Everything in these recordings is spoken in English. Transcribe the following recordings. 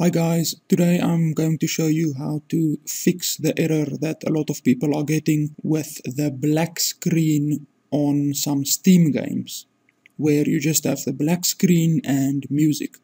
Hi guys, today I'm going to show you how to fix the error that a lot of people are getting with the black screen on some Steam games where you just have the black screen and music.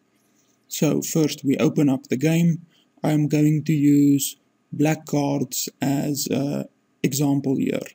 So first we open up the game. I'm going to use Blackguards as an example here.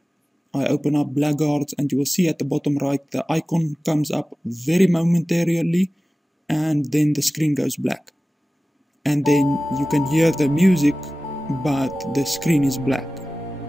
I open up Blackguards and you will see at the bottom right the icon comes up very momentarily and then the screen goes black and then you can hear the music but the screen is black.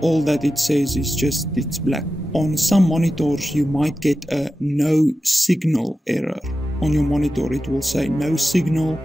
All that it says is just it's black. On some monitors you might get a no signal error. On your monitor it will say no signal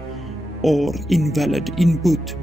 or invalid input.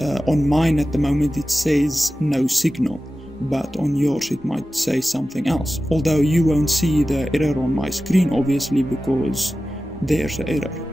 Uh, on mine at the moment it says no signal but on yours it might say something else. Although you won't see the error on my screen obviously because there's an error.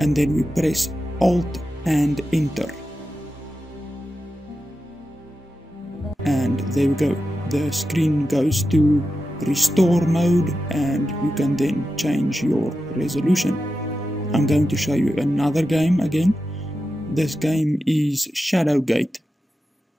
And then we press alt and enter and there we go. The screen goes to restore mode and you can then change your resolution. I'm going to show you another game again. This game is Shadowgate.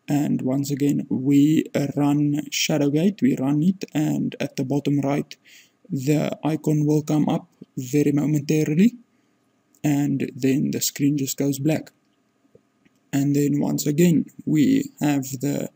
And once again we run Shadowgate. We run it and at the bottom right the icon will come up very momentarily and then the screen just goes black. And then once again we have the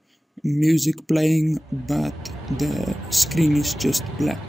music playing but the screen is just black.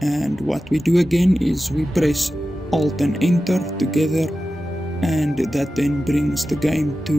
And what we do again is we press alt and enter together and that then brings the game to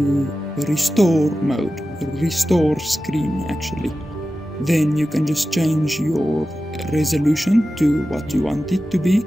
restore mode restore screen actually. Then you can just change your resolution to what you want it to be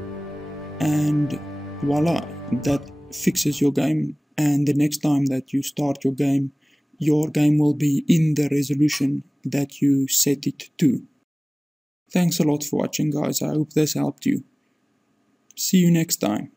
and voila that fixes your game and the next time that you start your game your game will be in the resolution that you set it to. Thanks a lot for watching guys, I hope this helped you. See you next time.